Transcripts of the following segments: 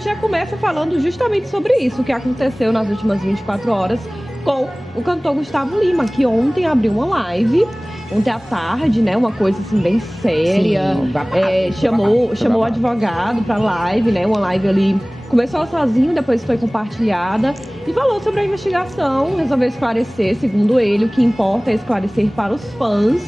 gente já começa falando justamente sobre isso, que aconteceu nas últimas 24 horas com o cantor Gustavo Lima, que ontem abriu uma live ontem à tarde, né? Uma coisa assim bem séria. Sim, é, chamou, chamou o advogado pra live, né? Uma live ali. Começou sozinho, depois foi compartilhada e falou sobre a investigação, resolveu esclarecer, segundo ele, o que importa é esclarecer para os fãs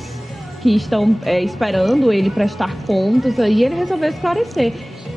que estão é, esperando ele prestar contas, e ele resolveu esclarecer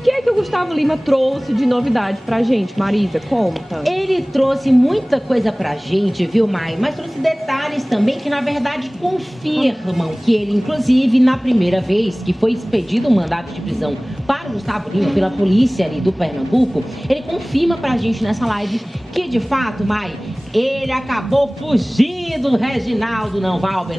que é que o Gustavo Lima trouxe de novidade pra gente, Marisa? Conta. Ele trouxe muita coisa pra gente, viu, Mai? Mas trouxe detalhes também que, na verdade, confirmam que ele, inclusive, na primeira vez que foi expedido um mandado de prisão para o Gustavo Lima pela polícia ali do Pernambuco, ele confirma pra gente nessa live que, de fato, Mai, ele acabou fugindo, Reginaldo, não, Valber,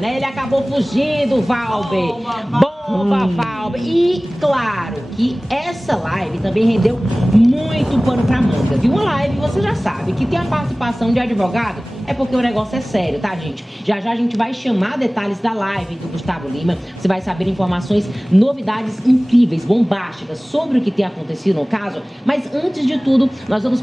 né? Ele acabou fugindo, Valber. Bomba, Valber. E claro que essa live também rendeu muito pano pra manga, viu? Uma live, você já sabe, que tem a participação de advogado, é porque o negócio é sério, tá, gente? Já já a gente vai chamar detalhes da live do Gustavo Lima. Você vai saber informações, novidades incríveis, bombásticas sobre o que tem acontecido no caso. Mas antes de tudo, nós vamos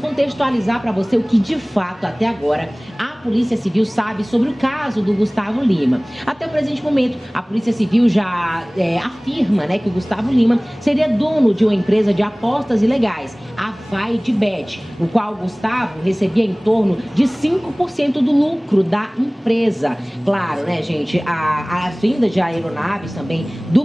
contextualizar para você o que de fato até agora a Polícia Civil sabe sobre o caso do Gustavo Lima. Até o presente momento, a Polícia Civil já é, afirma né, que o Gustavo Lima seria dono de uma empresa de apostas ilegais, a Vai de Bet, qual o Gustavo recebia em torno de 5% do lucro da empresa. Claro, né, gente, a, a de aeronaves também do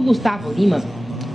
Gustavo Lima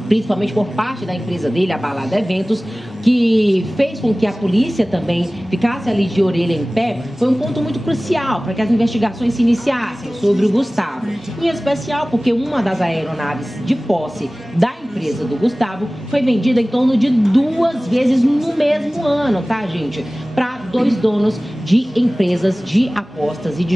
principalmente por parte da empresa dele, a Balada Eventos, que fez com que a polícia também ficasse ali de orelha em pé, foi um ponto muito crucial para que as investigações se iniciassem sobre o Gustavo. Em especial porque uma das aeronaves de posse da empresa do Gustavo foi vendida em torno de duas vezes no mesmo ano, tá, gente? Para dois donos de empresas de apostas e de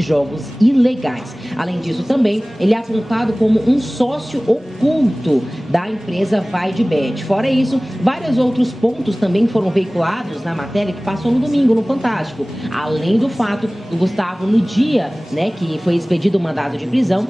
jogos ilegais. Além disso, também ele é apontado como um sócio oculto da empresa Vai de Bet. Fora isso, vários outros pontos também foram veiculados na matéria que passou no domingo no Fantástico. Além do fato do Gustavo, no dia né, que foi expedido o mandado de prisão,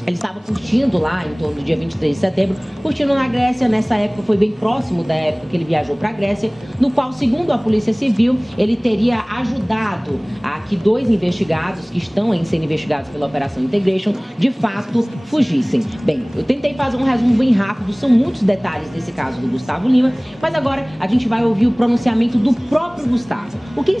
ele estava curtindo lá em torno do dia 23 de setembro, curtindo na Grécia. Nessa época foi bem próximo da época que ele viajou para a Grécia, no qual, segundo a Polícia Civil, ele teria ajudado a que dois investigados que estão em sendo investigados pela Operação Integration de fato fugissem. Bem, eu tentei fazer um resumo bem rápido, são muitos detalhes desse caso do Gustavo Lima, mas agora a gente vai ouvir o pronunciamento do próprio Gustavo. O que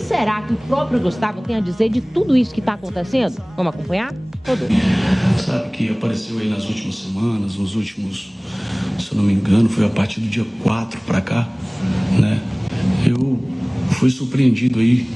será que o próprio Gustavo tem a dizer de tudo isso que está acontecendo? Vamos acompanhar? Rodolfo. Sabe que apareceu aí nas últimas semanas, nos últimos, se eu não me engano, foi a partir do dia 4 para cá, né? Eu fui surpreendido aí,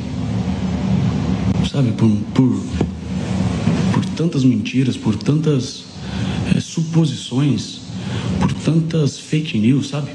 sabe, por, por, por tantas mentiras, por tantas é, suposições, por tantas fake news, sabe?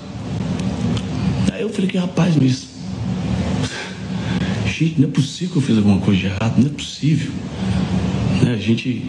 Aí eu falei que, rapaz, mas. Gente, não é possível que eu fiz alguma coisa de errado, não é possível. Né? A gente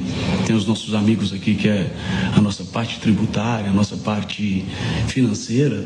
tem os nossos amigos aqui que é a nossa parte tributária, a nossa parte financeira.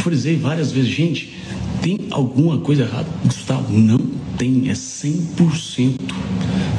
Frisei várias vezes, gente, tem alguma coisa errada? Gustavo, não tem, é 100%.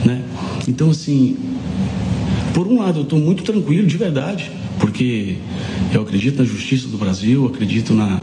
Né? Então, assim, por um lado, eu estou muito tranquilo, de verdade, porque eu acredito na justiça do Brasil, acredito na,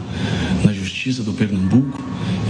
na justiça do Pernambuco.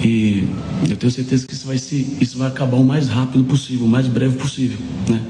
E eu tenho certeza que isso vai, se, isso vai acabar o mais rápido possível, o mais breve possível. Né?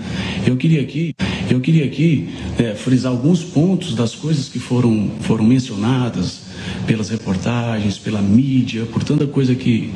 Eu queria aqui, eu queria aqui é, frisar alguns pontos das coisas que foram, foram mencionadas pelas reportagens, pela mídia, por tanta coisa que,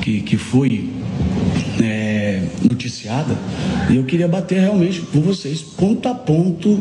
que, que foi é, noticiada. E eu queria bater realmente com vocês, ponto a ponto,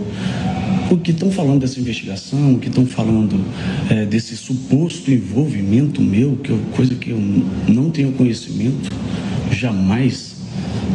o que estão falando dessa investigação, o que estão falando é, desse suposto envolvimento meu, que é coisa que eu não tenho conhecimento, jamais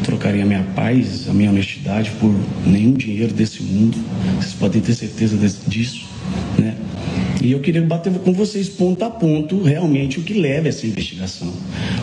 trocaria a minha paz, a minha honestidade por nenhum dinheiro desse mundo. Vocês podem ter certeza disso, né? E eu queria bater com vocês ponto a ponto realmente o que leva essa investigação,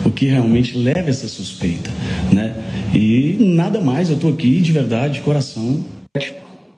o que realmente leva essa suspeita, né? E nada mais, eu estou aqui de verdade, de coração,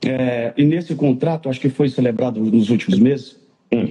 é, e nesse contrato, acho que foi celebrado nos últimos meses,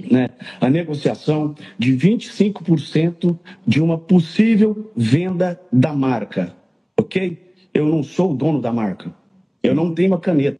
né, a negociação de 25% de uma possível venda da marca. Ok? Eu não sou o dono da marca. Eu não tenho uma caneta.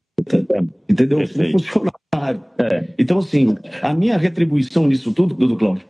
Entendeu? Eu sou funcionário. É. Então, assim, a minha retribuição nisso tudo, Dudu Cláudio,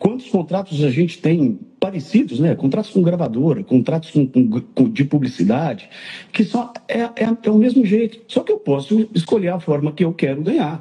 Quantos contratos a gente tem parecidos, né? Contratos com gravadora, contratos com, com, de publicidade, que só é, é, é, o mesmo jeito. Só que eu posso escolher a forma que eu quero ganhar.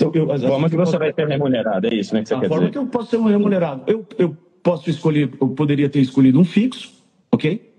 Eu, eu, a forma que você vai ser remunerado, é isso, né? Que você a quer forma dizer. que eu posso ser remunerado. Eu, eu posso escolher, eu poderia ter escolhido um fixo, ok?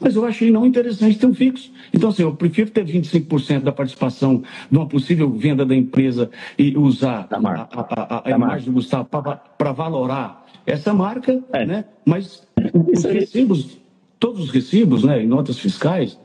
Mas eu achei não interessante ter um fixo. Então, assim, eu prefiro ter 25% da participação de uma possível venda da empresa e usar a, a, a, a imagem do Gustavo para valorar essa marca, é. né? Mas os recibos, todos os recibos, né, em notas fiscais,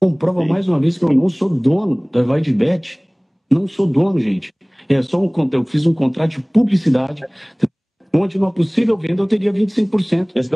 comprova Sim. mais uma vez que eu não sou dono da Vaidbet. Não sou dono, gente. É só um eu fiz um contrato de publicidade onde numa possível venda eu teria 25% Esse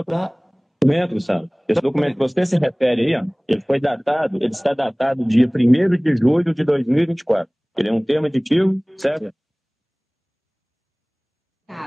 documento, Gustavo, esse documento que você se refere aí, ele foi datado, ele está datado dia 1 de julho de 2024. Ele é um termo aditivo, certo?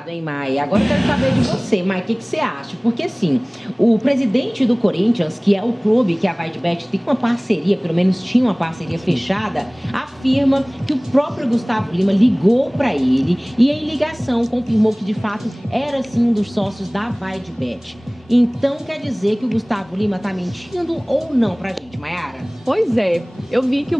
Hein, Mai? Agora eu quero saber de você, Mai, o que, que, você acha? Porque assim, o presidente do Corinthians, que é o clube que a Vaidbet tem uma parceria, pelo menos tinha uma parceria fechada, afirma que o próprio Gustavo Lima ligou para ele e em ligação confirmou que de fato era sim um dos sócios da Vaidbet. Então quer dizer que o Gustavo Lima tá mentindo ou não pra gente, Mayara? Pois é, eu vi que o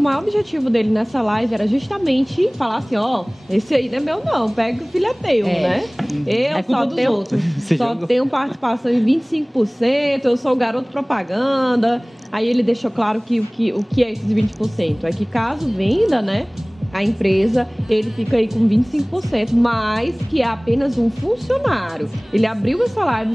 maior objetivo dele nessa live era justamente falar assim, ó, oh, esse aí não é meu não, pega o filho é teu, é. né? Eu é só, tenho, só tenho participação em 25%, eu sou o garoto propaganda. Aí ele deixou claro que o que, o que é esses 20%? É que caso venda, né, a empresa, ele fica aí com 25%, mas que é apenas um funcionário. Ele abriu essa live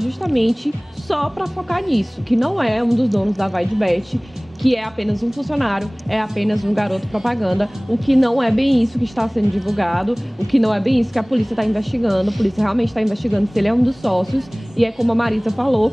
justamente só para focar nisso, que não é um dos donos da Vaidbet, que é apenas um funcionário, é apenas um garoto propaganda, o que não é bem isso que está sendo divulgado, o que não é bem isso que a polícia está investigando. A polícia realmente está investigando se ele é um dos sócios, e é como a Marisa falou,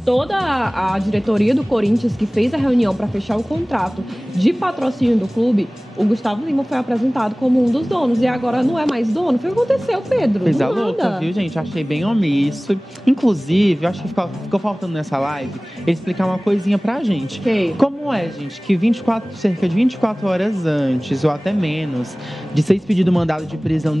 toda a, a diretoria do Corinthians que fez a reunião para fechar o contrato de patrocínio do clube, o Gustavo Lima foi apresentado como um dos donos e agora não é mais dono. Foi o que aconteceu, Pedro. Coisa é louca, viu, gente? Achei bem omisso. Inclusive, acho que ficou, ficou, faltando nessa live ele explicar uma coisinha pra gente. Que? Como é, gente, que 24, cerca de 24 horas antes, ou até menos, de ser expedido o mandado de prisão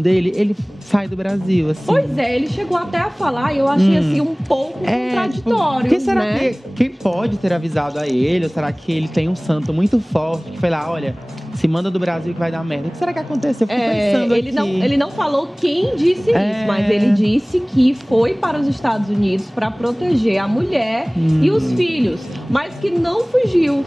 dele, ele sai do Brasil, assim. Pois é, ele chegou até a falar e eu achei hum. assim um pouco é, contraditório. Será né? que quem pode ter avisado a ele? Ou será que ele tem um santo muito forte que foi lá, olha, se manda do Brasil que vai dar merda. O que será que aconteceu? Eu é, pensando ele aqui. Não, ele não falou quem disse é... isso, mas ele disse que foi para os Estados Unidos para proteger a mulher hum. e os filhos, mas que não fugiu.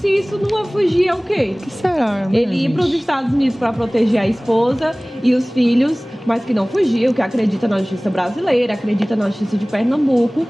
Se isso não é fugir, é o quê? que será? Ele ir para os Estados Unidos para proteger a esposa e os filhos, mas que não fugiu, que acredita na justiça brasileira, acredita na justiça de Pernambuco,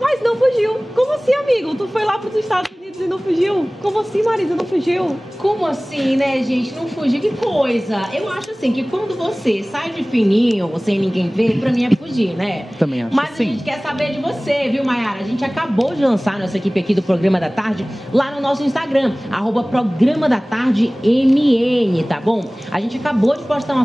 mas não fugiu. Como assim, amigo? Tu foi lá para os Estados Unidos e não fugiu? Como assim, Marisa, não fugiu? Como assim, né, gente? Não fugiu? Que coisa! Eu acho assim que quando você sai de fininho, sem ninguém ver, pra mim é fugir, né? Também acho Mas sim. a gente quer saber de você, viu, Mayara? A gente acabou de lançar nossa equipe aqui do Programa da Tarde lá no nosso Instagram, arroba Programa da Tarde MN, tá bom? A gente acabou de postar uma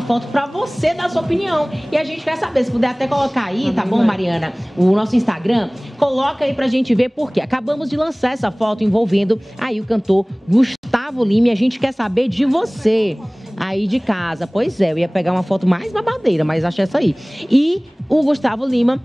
foto pra você dar sua opinião. E a gente quer saber, se puder até colocar aí, tá bom, Mariana? O nosso Instagram, coloca aí pra gente ver, porque acabamos de lançar essa foto envolvendo envolvendo aí o cantor Gustavo Lima. E a gente quer saber de você aí de casa. Pois é, eu ia pegar uma foto mais babadeira, mas achei essa aí. E o Gustavo Lima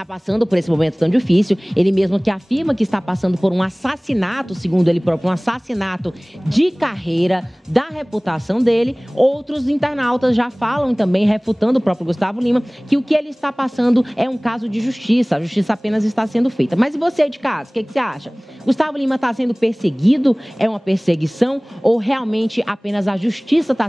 está passando por esse momento tão difícil. Ele mesmo que afirma que está passando por um assassinato, segundo ele próprio, um assassinato de carreira, da reputação dele. Outros internautas já falam também, refutando o próprio Gustavo Lima, que o que ele está passando é um caso de justiça. A justiça apenas está sendo feita. Mas e você de casa? O que, que você acha? Gustavo Lima está sendo perseguido? É uma perseguição? Ou realmente apenas a justiça está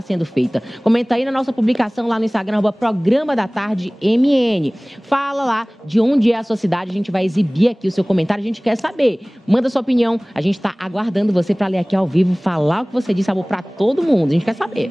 sendo feita? Comenta aí na nossa publicação lá no Instagram, Programa da Tarde MN. Fala lá de onde é a sua cidade. A gente vai exibir aqui o seu comentário. A gente quer saber. Manda sua opinião. A gente está aguardando você para ler aqui ao vivo, falar o que você disse, amor, para todo mundo. A gente quer saber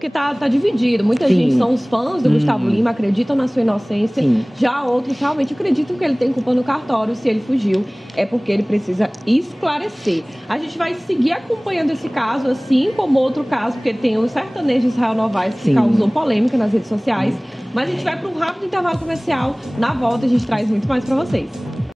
porque tá, tá dividido. Muita Sim. gente são os fãs do hum. Gustavo Lima, acreditam na sua inocência. Sim. Já outros realmente acreditam que ele tem culpa no cartório. Se ele fugiu, é porque ele precisa esclarecer. A gente vai seguir acompanhando esse caso, assim como outro caso, porque tem o sertanejo Israel Novaes, que Sim. causou polêmica nas redes sociais. Mas a gente vai para um rápido intervalo comercial. Na volta, a gente traz muito mais para vocês.